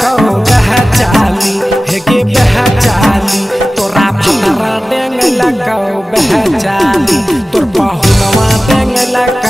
कहो बहचाली हे के बहचाली तोरा भारा डेंग लगाओ बहचाली तोर पहुनवा डेंग लगाओ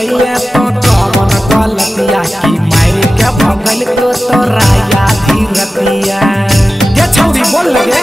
छौरी तो कवन गलतिया की मार के भगल को तो राया धीरतिया ये छौरी बोल लगे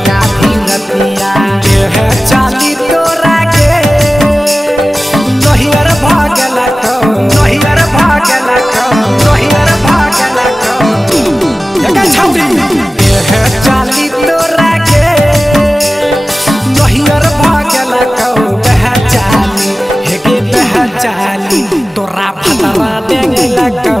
फटवा चाली तोरा भतरा देंग लगो।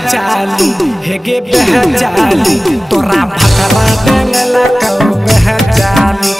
बहचाली हेगे बहचाली तोरा भकरा डंगला कऊ बहचाली